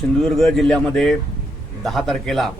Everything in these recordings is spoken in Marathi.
सिंधुदुर्ग जिल्ह्यामध्ये दहा तारखेला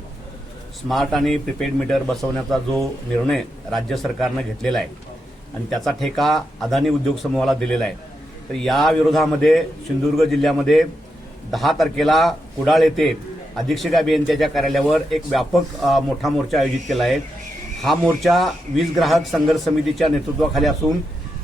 स्मार्ट आणि प्रिपेड मीटर बसवण्याचा जो निर्णय राज्य सरकारनं घेतलेला आहे आणि त्याचा ठेका अदानी उद्योग समूहाला दिलेला आहे तर या विरोधामध्ये सिंधुदुर्ग जिल्ह्यामध्ये दहा तारखेला कुडाळ येथे अधीक्षक अभियंत्याच्या कार्यालयावर एक व्यापक मोठा मोर्चा आयोजित केला आहे. हा मोर्चा वीज ग्राहक संघर्ष समितीच्या नेतृत्वाखाली असून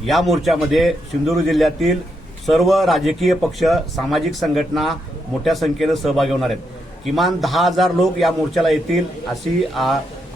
या मोर्चामध्ये सिंधुदुर्ग जिल्ह्यातील सर्व राजकीय पक्ष सामाजिक संघटना मोठ्या संख्येनं सहभागी होणार आहेत. किमान दहा हजार लोक या मोर्चाला येतील अशी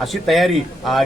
अशी तयारी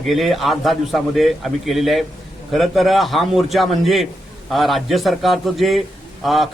गेले आठ दहा दिवसामध्ये आम्ही केलेली आहे. खरं तर हा मोर्चा म्हणजे राज्य सरकारचं जे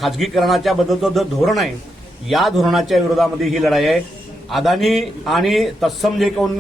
खाजगीकरणाच्या बद्दलचं जो धोरण आहे या धोरणाच्या विरोधामध्ये ही लढाई आहे. अदानी आणि तत्सम जे कोण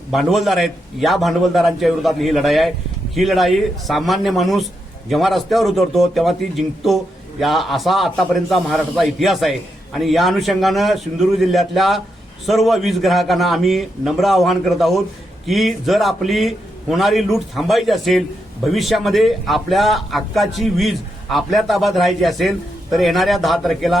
भांडवलदार आहेत या भांडवलदारांच्या विरोधात ही लढाई आहे. ही लढाई सामान्य माणूस जेव्हा रस्त्यावर उतरतो तेव्हा ती जिंकतो. या असा आतापर्यंतचा महाराष्ट्राचा इतिहास आहे. आणि या अनुषंगानं सिंधुदुर्ग जिल्ह्यातल्या सर्व वीज ग्राहकांना आम्ही नम्र आवाहन करत आहोत की जर आपली होणारी लूट थांबायची असेल भविष्यामध्ये आपल्या हक्काची वीज आपल्या ताब्यात राहायची असेल तर येणाऱ्या दहा तारखेला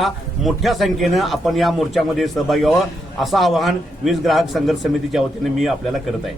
मोठ्या संख्येनं आपण या मोर्चामध्ये सहभागी व्हावं असं आवाहन वीज ग्राहक संघर्ष समितीच्या वतीने मी आपल्याला करत आहे.